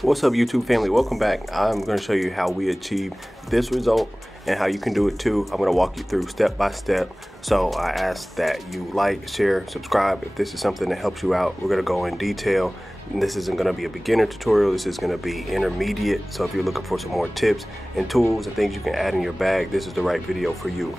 What's up YouTube family? Welcome back. I'm going to show you how we achieve this result and how you can do it too. I'm going to walk you through step by step. So I ask that you like, share, subscribe if this is something that helps you out. We're going to go in detail. This isn't going to be a beginner tutorial. This is going to be intermediate. So if you're looking for some more tips and tools and things you can add in your bag, this is the right video for you.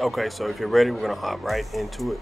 Okay, so if you're ready, we're going to hop right into it.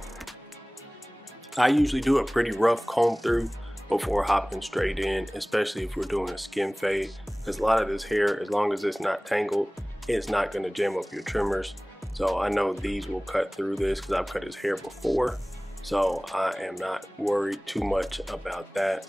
I usually do a pretty rough comb through before hopping straight in, especially if we're doing a skin fade. Because a lot of this hair, as long as it's not tangled, it's not gonna jam up your trimmers. So I know these will cut through this because I've cut his hair before. So I am not worried too much about that.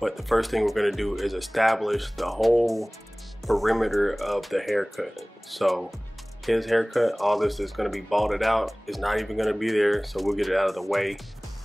But the first thing we're gonna do is establish the whole perimeter of the haircut. So his haircut, all this is gonna be balded out. It's not even gonna be there, so we'll get it out of the way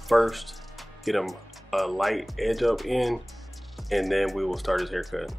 first, get him a light edge up in, and then we will start his haircut.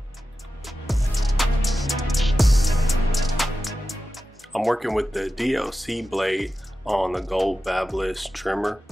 I'm working with the DLC blade on the gold Babyliss trimmer.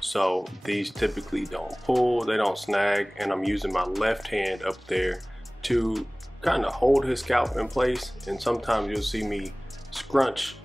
So these typically don't pull, they don't snag, and I'm using my left hand up there to kind of hold his scalp in place. And sometimes you'll see me scrunch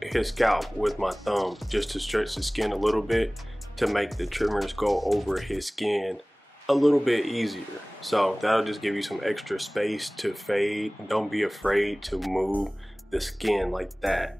his scalp with my thumb just to stretch the skin a little bit to make the trimmers go over his skin a little bit easier. So that'll just give you some extra space to fade. Don't be afraid to move the skin like that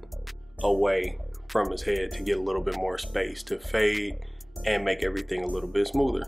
away from his head to get a little bit more space to fade and make everything a little bit smoother.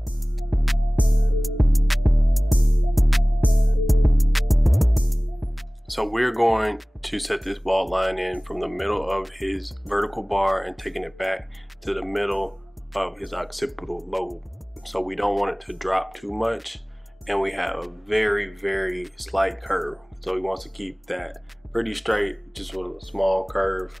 So we're going to set this bald line in from the middle of his vertical bar and taking it back to the middle of his occipital lobe. So we don't want it to drop too much and we have a very, very slight curve. So he wants to keep that pretty straight, just with a small curve.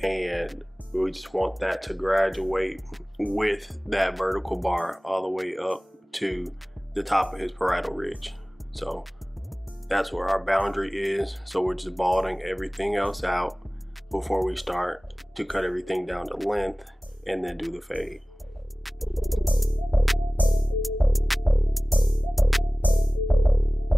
And we just want that to graduate with that vertical bar all the way up to the top of his parietal ridge. So that's where our boundary is. So we're just balding everything else out before we start to cut everything down to length and then do the fade.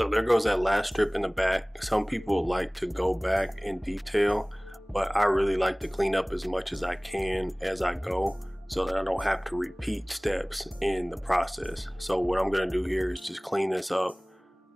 So there goes that last strip in the back. Some people like to go back in detail, but I really like to clean up as much as I can as I go so that I don't have to repeat steps in the process. So what I'm gonna do here is just clean this up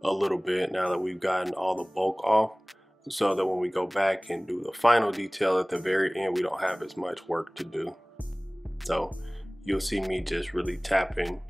a little bit now that we've gotten all the bulk off so that when we go back and do the final detail at the very end, we don't have as much work to do. So you'll see me just really tapping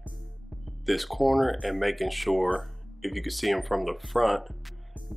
this corner and making sure, if you can see him from the front,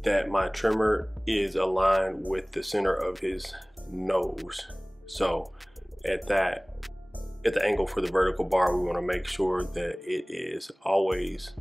that my trimmer is aligned with the center of his nose. So at that, at the angle for the vertical bar, we wanna make sure that it is always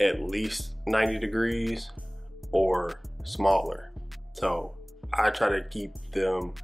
at least 90 degrees or smaller. So I try to keep them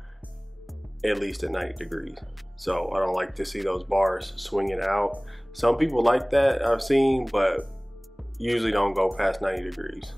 at least at 90 degrees. So I don't like to see those bars swinging out. Some people like that I've seen, but usually don't go past 90 degrees.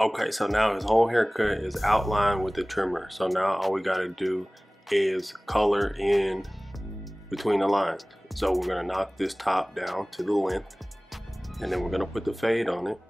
Okay, so now his whole haircut is outlined with the trimmer. So now all we gotta do is color in between the lines. So we're gonna knock this top down to the length and then we're gonna put the fade on it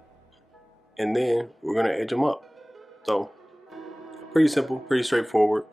and then we're gonna edge them up. So pretty simple, pretty straightforward,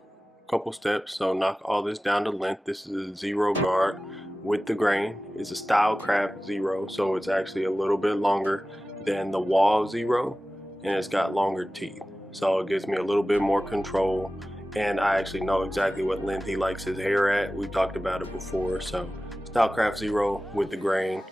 couple steps. So knock all this down to length. This is a zero guard with the grain. It's a style Stylecraft zero, so it's actually a little bit longer than the Wahl zero and it's got longer teeth. So it gives me a little bit more control and I actually know exactly what length he likes his hair at. We talked about it before. So Stylecraft Zero with the grain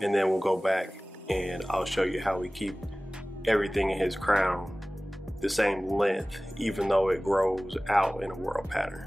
and then we'll go back and I'll show you how we keep everything in his crown the same length even though it grows out in a whorl pattern.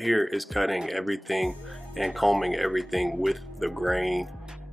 Right here is cutting everything and combing everything with the grain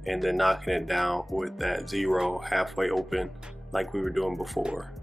and then knocking it down with that zero halfway open like we were doing before.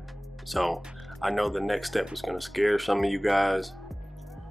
So I know the next step is gonna scare some of you guys,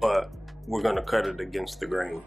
but we're gonna cut it against the grain.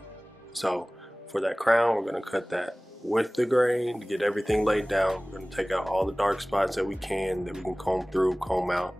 So for that crown, we're gonna cut that with the grain to get everything laid down. We're gonna take out all the dark spots that we can, that we can comb through, comb out,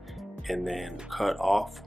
and then cut off.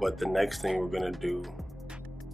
But the next thing we're gonna do,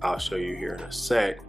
I'll show you here in a sec,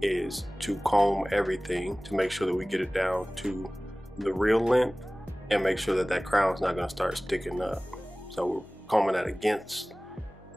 is to comb everything to make sure that we get it down to the real length and make sure that that crown's not gonna start sticking up. So we're combing that against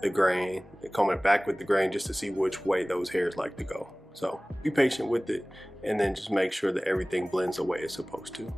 the grain and combing it back with the grain just to see which way those hairs like to go. So be patient with it and then just make sure that everything blends the way it's supposed to.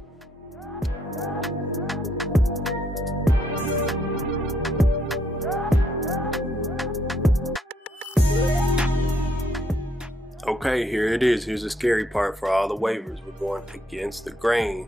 Okay, here it is. Here's the scary part for all the wavers. We're going against the grain.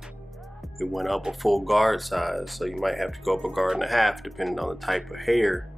It went up a full guard size, so you might have to go up a guard and a half depending on the type of hair.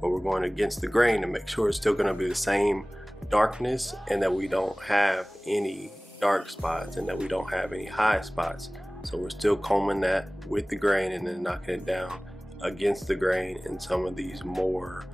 But we're going against the grain to make sure it's still gonna be the same darkness and that we don't have any dark spots and that we don't have any high spots. So we're still combing that with the grain and then knocking it down against the grain in some of these more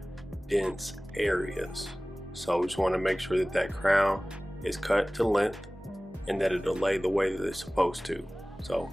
dense areas. So we just want to make sure that that crown is cut to length and that it'll lay the way that it's supposed to. So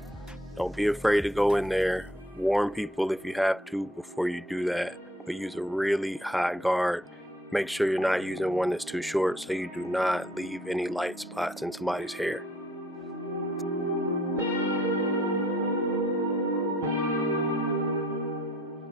don't be afraid to go in there. Warn people if you have to before you do that, but use a really high guard. Make sure you're not using one that's too short so you do not leave any light spots in somebody's hair.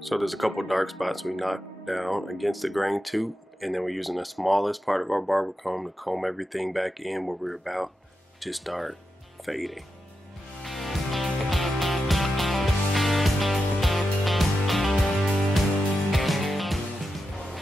So there's a couple dark spots we knocked down against the grain too and then we're using the smallest part of our barber comb to comb everything back in where we're about to start fading.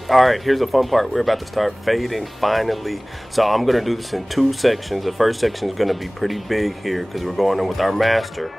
All right, here's the fun part. We're about to start fading finally. So I'm gonna do this in two sections. The first section is gonna be pretty big here because we're going in with our master.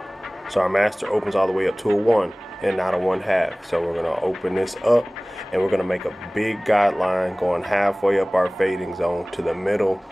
So our master opens all the way up to a one and not a one half. So we're gonna open this up and we're gonna make a big guideline going halfway up our fading zone to the middle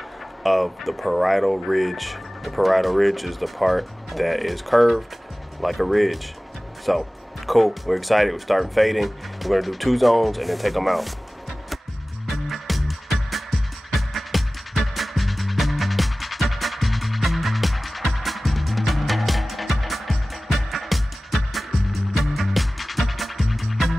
of the parietal ridge. The parietal ridge is the part that is curved like a ridge. So cool, we're excited, we're starting fading. We're gonna do two zones and then take them out.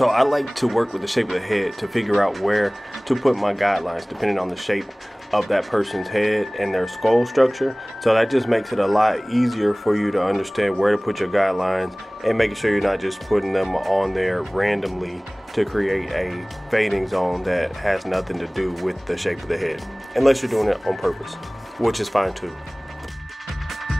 So I like to work with the shape of the head to figure out where to put my guidelines depending on the shape of that person's head and their skull structure. So that just makes it a lot easier for you to understand where to put your guidelines and making sure you're not just putting them on there randomly to create a fading zone that has nothing to do with the shape of the head. Unless you're doing it on purpose, which is fine too.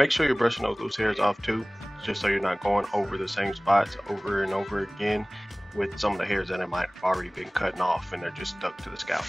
Make sure you're brushing those loose hairs off too, just so you're not going over the same spots over and over again with some of the hairs that might have already been cutting off and they're just stuck to the scalp.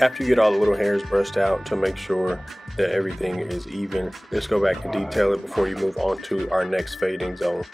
After you get all the little hairs brushed out to make sure that everything is even, let's go back and detail it before you move on to our next fading zone.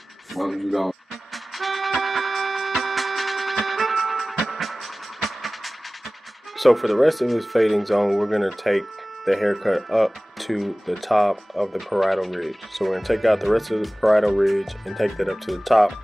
So for the rest of this fading zone, we're gonna take the haircut up to the top of the parietal ridge. So we're gonna take out the rest of the parietal ridge and take that up to the top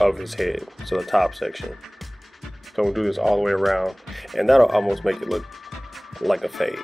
of his head, so the top section. So we'll do this all the way around, and that'll almost make it look like a fade.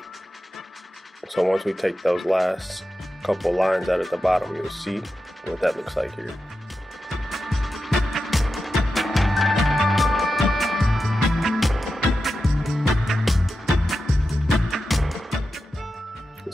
So once we take those last couple lines out at the bottom, you'll see what that looks like here.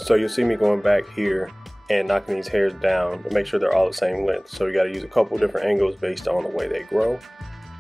So you'll see me going back here and knocking these hairs down to make sure they're all the same length. So you got to use a couple different angles based on the way they grow.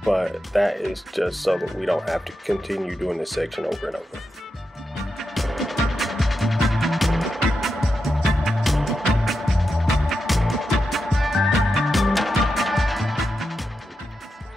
but that is just so that we don't have to continue doing this section over and over.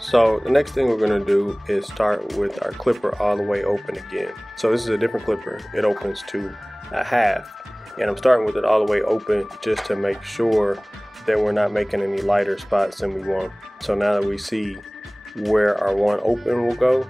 So the next thing we're going to do is start with our clipper all the way open again. So this is a different clipper. It opens to a half and I'm starting with it all the way open just to make sure that we're not making any lighter spots than we want. So now that we see where our one open will go,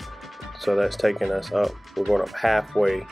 so that's taking us up, we're going up halfway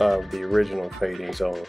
of the original fading zone.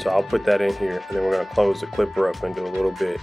So I'll put that in here and then we're going to close the clipper up and do a little bit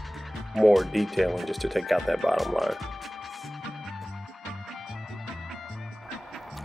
more detailing just to take out that bottom line.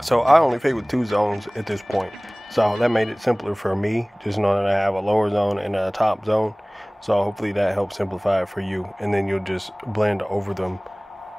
So I only fade with two zones at this point. So that made it simpler for me, just knowing that I have a lower zone and a top zone. So hopefully that helps simplify it for you. And then you'll just blend over them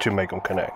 to make them connect.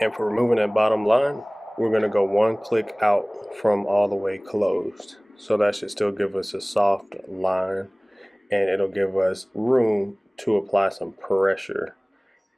And for removing that bottom line, we're gonna go one click out from all the way closed. So that should still give us a soft line and it'll give us room to apply some pressure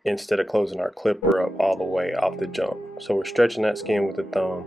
instead of closing our clipper up all the way off the jump. So we're stretching that skin with the thumb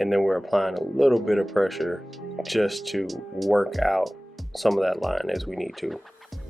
and then we're applying a little bit of pressure just to work out some of that line as we need to.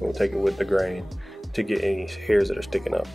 We'll take it with the grain to get any hairs that are sticking up.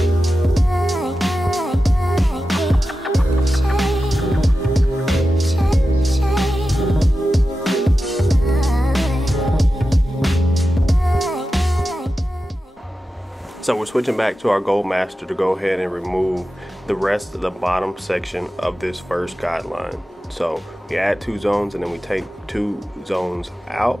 So we're switching back to our Gold Master to go ahead and remove the rest of the bottom section of this first guideline. So we add two zones and then we take two zones out.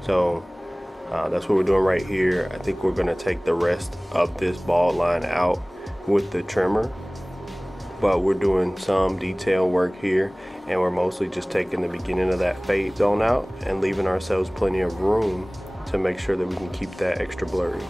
So uh, that's what we're doing right here. I think we're gonna take the rest of this bald line out with the trimmer. But we're doing some detail work here and we're mostly just taking the beginning of that fade zone out and leaving ourselves plenty of room to make sure that we can keep that extra blurry.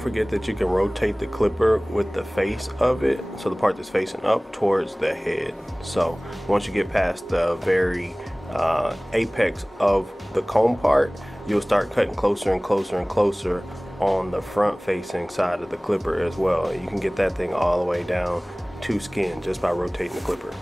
Don't forget that you can rotate the clipper with the face of it, so the part that's facing up towards the head. So once you get past the very uh, apex of the comb part, you'll start cutting closer and closer and closer on the front facing side of the clipper as well. You can get that thing all the way down to skin just by rotating the clipper.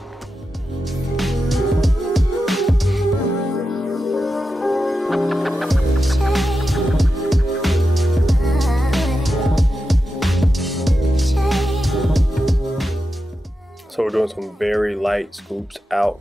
Doing some very light scoops out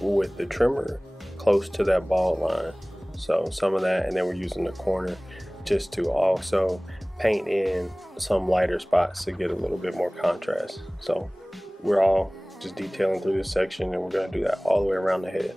with the trimmer close to that bald line. So some of that, and then we're using the corner just to also paint in some lighter spots to get a little bit more contrast. So we're all just detailing through this section and we're gonna do that all the way around the head.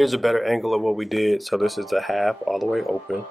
Here's a better angle of what we did. So this is the half all the way open.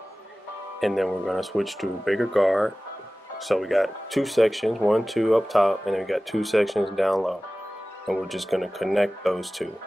And then we're gonna switch to bigger guard. So we got two sections, one, two up top, and then we got two sections down low. And we're just gonna connect those two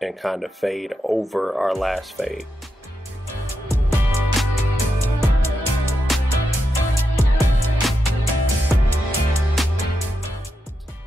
and kind of fade over our last fade.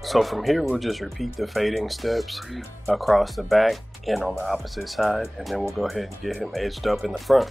So from here, we'll just repeat the fading steps across the back and on the opposite side, and then we'll go ahead and get him edged up in the front.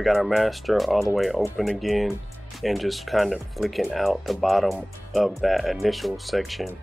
We got our master all the way open again and just kind of flicking out the bottom of that initial section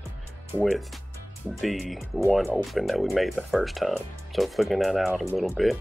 with the one open that we made the first time. So flicking that out a little bit.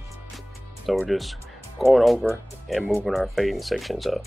So we're just going over and moving our fading sections up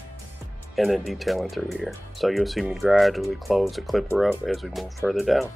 and then detailing through here. So you'll see me gradually close the clipper up as we move further down.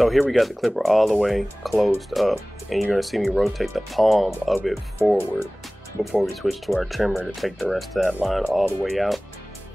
So here we got the clipper all the way closed up and you're gonna see me rotate the palm of it forward before we switch to our trimmer to take the rest of that line all the way out.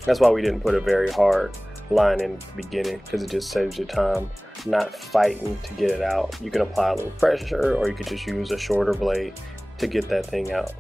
That's why we didn't put a very hard line in the beginning because it just saves you time not fighting to get it out. You can apply a little pressure or you could just use a shorter blade to get that thing out.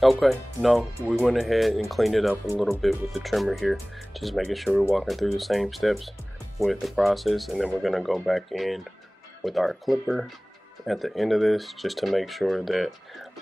Okay, no, we went ahead and cleaned it up a little bit with the trimmer here, just making sure we're walking through the same steps with the process, and then we're gonna go back in with our clipper at the end of this, just to make sure that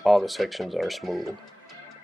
all the sections are smooth.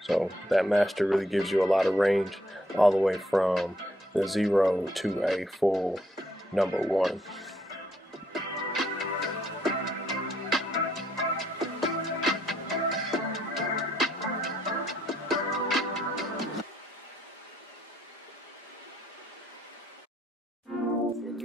So that master really gives you a lot of range all the way from the zero to a full number one.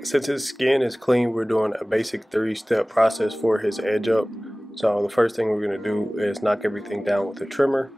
Since his skin is clean, we're doing a basic three-step process for his edge up. So the first thing we're going to do is knock everything down with a trimmer.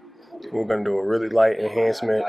We're going to do a really light enhancement.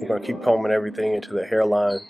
We're going to keep combing everything into the hairline.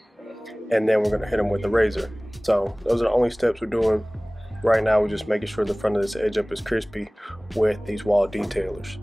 And then we're going to hit him with the razor. So those are the only steps we're doing. Right now we're just making sure the front of this edge up is crispy with these Wahl detailers.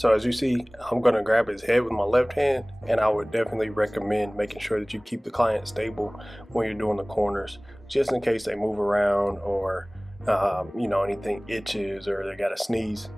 So as you see, I'm gonna grab his head with my left hand and I would definitely recommend making sure that you keep the client stable when you're doing the corners, just in case they move around or um, you know, anything itches or they got a sneeze.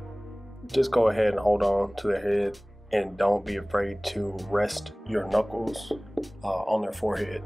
Just go ahead and hold on to their head and don't be afraid to rest your knuckles uh, on their forehead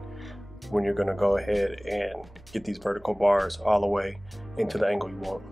when you're gonna go ahead and get these vertical bars all the way into the angle you want.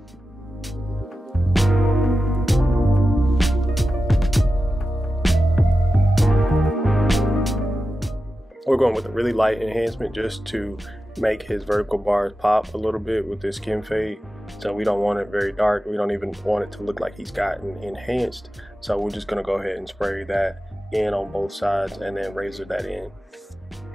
We're going with a really light enhancement just to make his vertical bars pop a little bit with this skin fade. So we don't want it very dark. We don't even want it to look like he's gotten enhanced. So we're just gonna go ahead and spray that in on both sides and then razor that in.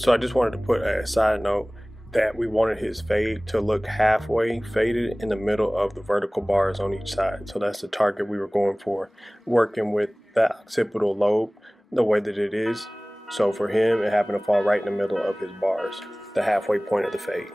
So I just wanted to put a side note that we wanted his fade to look halfway faded in the middle of the vertical bars on each side. So that's the target we were going for, working with that occipital lobe the way that it is. So for him, it happened to fall right in the middle of his bars, the halfway point of the fade.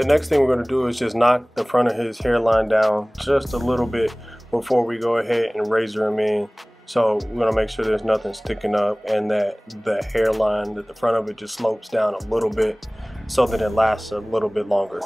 The next thing we're going to do is just knock the front of his hairline down just a little bit before we go ahead and razor him in. So we're going to make sure there's nothing sticking up and that the hairline, that the front of it just slopes down a little bit so that it lasts a little bit longer.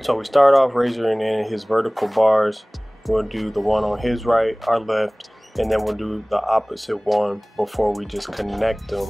So we start off razoring in his vertical bars. We'll do the one on his right, our left, and then we'll do the opposite one before we just connect them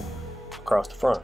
across the front.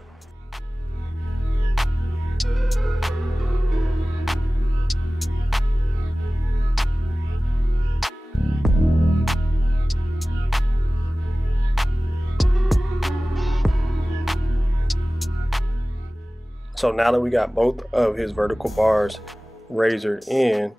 So now that we got both of his vertical bars razored in,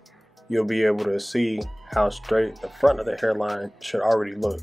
you'll be able to see how straight the front of the hairline should already look.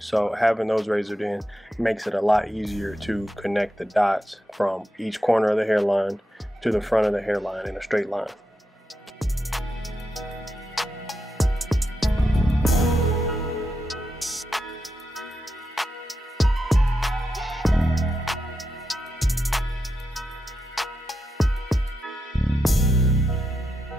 So having those razored in makes it a lot easier to connect the dots from each corner of the hairline to the front of the hairline in a straight line.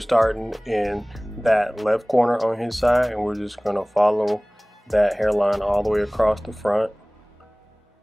We're starting in that left corner on his side and we're just to follow that hairline all the way across the front.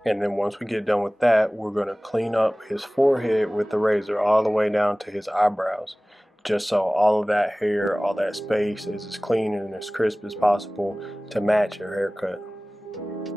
And then once we get done with that, we're to clean up his forehead with the razor all the way down to his eyebrows. Just so all of that hair, all that space is as clean and as crisp as possible to match your haircut.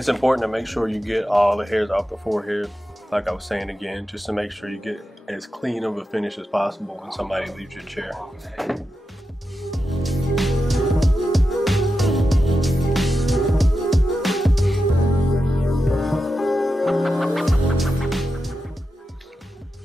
It's important to make sure you get all the hairs off the forehead, like I was saying again, just to make sure you get as clean of a finish as possible when somebody leaves your chair.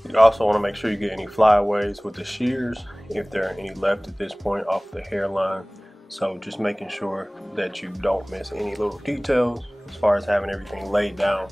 You also want to make sure you get any flyaways with the shears, if there are any left at this point off the hairline. So just making sure that you don't miss any little details as far as having everything laid down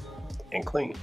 and clean.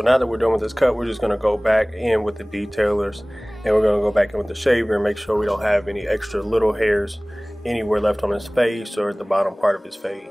So now that we're done with this cut, we're just gonna go back in with the detailers and we're gonna go back in with the shaver and make sure we don't have any extra little hairs anywhere left on his face or at the bottom part of his fade.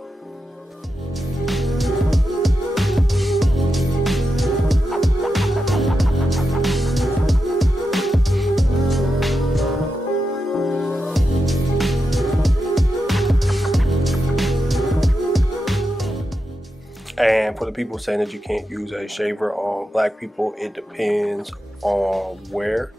And for the people saying that you can't use a shaver on black people, it depends on where.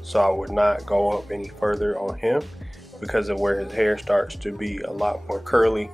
So I would not go up any further on him because of where his hair starts to be a lot more curly.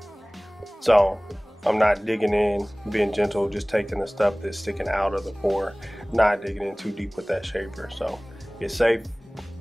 So I'm not digging in, being gentle, just taking the stuff that's sticking out of the pore, not digging in too deep with that shaver. So it's safe,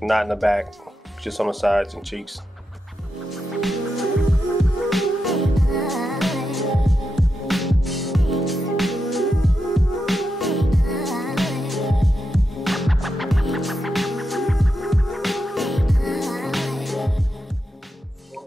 not in the back, just on the sides and cheeks.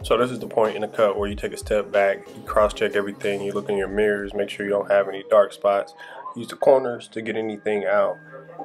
So this is the point in the cut where you take a step back, you cross-check everything, you look in your mirrors, make sure you don't have any dark spots. Use the corners to get anything out,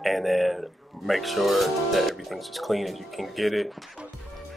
and then make sure that everything's as clean as you can get it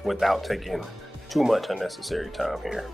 without taking too much unnecessary time here.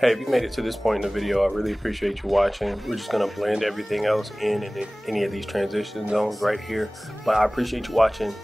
Hey, if you made it to this point in the video, I really appreciate you watching. We're just gonna blend everything else in in any of these transition zones right here. But I appreciate you watching.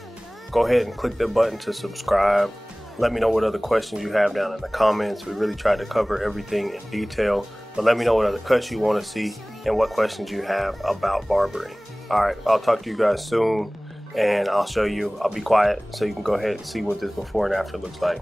Go ahead and click the button to subscribe. Let me know what other questions you have down in the comments. We really tried to cover everything in detail. But let me know what other cuts you wanna see and what questions you have about barbering. All right, I'll talk to you guys soon and I'll show you. I'll be quiet so you can go ahead and see what this before and after looks like.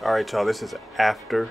all right y'all this is after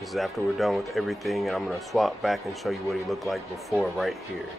this is after we're done with everything and I'm gonna swap back and show you what he looked like before right here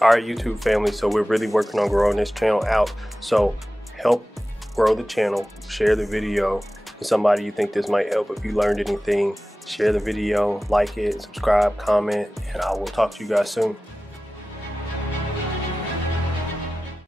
All right, YouTube family, so we're really working on growing this channel out. So help grow the channel, share the video with somebody you think this might help. If you learned anything, share the video, like it, subscribe, comment, and I will talk to you guys soon.